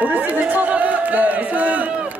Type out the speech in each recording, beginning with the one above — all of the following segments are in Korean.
올 시즌 첫 네, 수은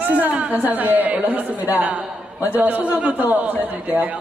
수상 감사위에 올라섰습니다. 먼저 소감부터 전해드릴게요.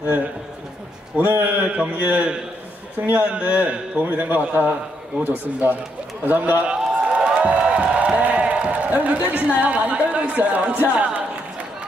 네, 오늘 경기에 승리하는데 도움이 된 것 같아 너무 좋습니다. 감사합니다. 네, 여러분 느껴지시나요? 많이 떨고 있어요. 자,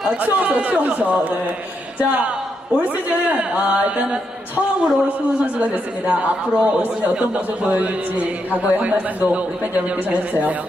아, 추워서, 추워서. 네. 자, 올 시즌, 아, 일단 처음으로 수훈 선수가 됐습니다. 앞으로 올 시즌 어떤 모습 보여줄지 각오의 한 말씀도 우리 팬 여러분께 전해주세요.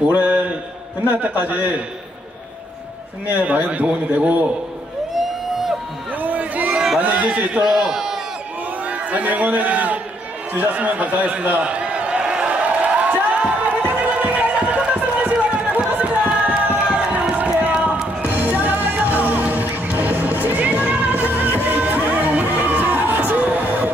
올해 끝날 때까지 승리에 많이 도움이 되고 많이 이길 수 있도록 많이 응원해 주- 주셨으면 감사하겠습니다.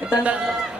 일단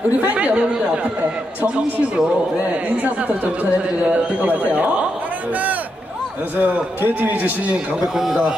우리 팬 여러분들 앞에 정식으로 네, 인사부터 좀 전해드려야 될 것 같아요. 안녕하세요. KT 위즈 신인 강백호입니다.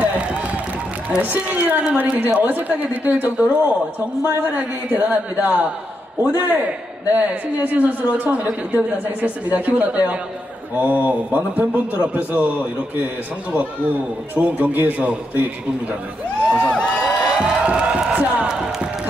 네. 네, 신인이라는 말이 굉장히 어색하게 느껴질 정도로 정말 활약이 대단합니다. 오늘 네, 신예수 선수로 처음 이렇게 인터뷰 단상했었습니다. 기분 어때요? 어, 많은 팬분들 앞에서 이렇게 상도 받고 좋은 경기에서 되게 기쁩니다. 네. 감사합니다.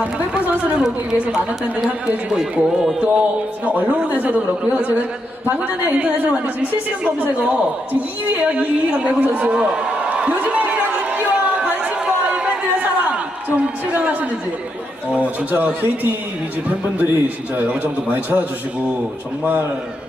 자, 강백호 선수를 보기 위해서 많은 팬들이 함께해주고 있고 또 언론에서도 그렇고요. 지금 방금 전에 인터넷으로 만드신 실시간 검색어 지금 2위예요. 2위 강백호 선수. 요즘에 이런 인기와 관심과 이 팬들의 사랑 좀 실감하시는지. 어, 진짜 KT 위즈 팬분들이 진짜 야구장도 많이 찾아주시고 정말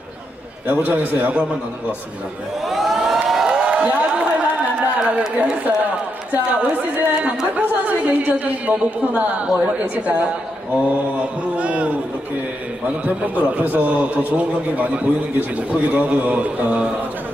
야구장에서 야구할 만 나는 것 같습니다. 난다라고 얘기했어요. 자, 올 시즌 강백호 선수의 개인적인 뭐 목표나 뭐 이런 게 있을까요? 어, 앞으로 이렇게 많은 팬분들 앞에서 더 좋은 경기 많이 보이는 게 제 목표이기도 하고요. 일단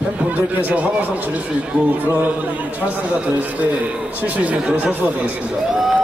팬분들께서 환호성 지를 수 있고 그런 찬스가 됐을 때 칠 수 있는 그런 선수가 되겠습니다.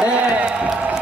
네.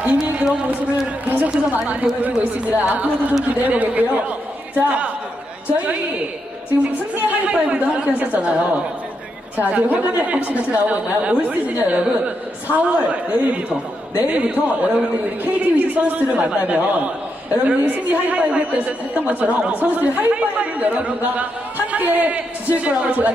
이미 그런 모습을 계속해서 많이 보여주고 있습니다. 앞으로도 좀 기대해 보겠고요. 자, 저희 지금 승리 하이파이브도 함께 했었잖아요. 자, 지금 화면에 혹시 같이 나오고 있나요? 올 시즌이요, 여러분. 4월 내일부터. 내일부터 여러분들이 KT 위즈 선수들을 만나면 여러분이 승리 하이파이브 했- 했던 것처럼 선수들 하이파이브 여러분과 함께 주실 거라고 제가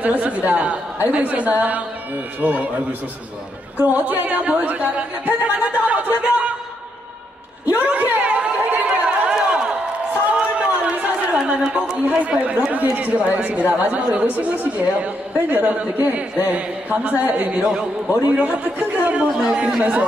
들었습니다. 알고 있었나요? 네, 저 알고 있었습니다. 그럼 어떻게 하냐 한번 보여줄까요? 팬을 만났다가 하면 어떻게 하냐? 요렇게 해드립니다. 알았죠? 4월 동안 이 선수를 만나면 꼭이 하이파이브를 함께 해주시길 바라겠습니다. 마지막으로 이거 시상식이에요. 팬 여러분들께 네, 감사의 의미로 머리 위로 하트 크게 한번 네, 그리면서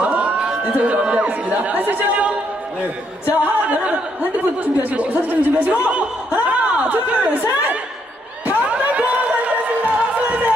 인터뷰 마무리하겠습니다. 하시죠? 네. 자, 여러분 핸드폰 준비하시고 사진 준비하시고 하나, 둘, 셋! 강백호 선수였습니다. 박수해주세요!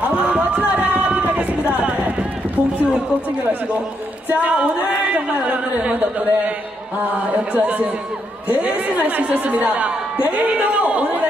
아무튼 멋진 하루 부탁하겠습니다. 네. 봉투 꼭 챙겨가시고 자, 오늘 정말 여러분의 응원 덕분에 아, 역전승 대승할 수 있었습니다. 내일도 오늘같이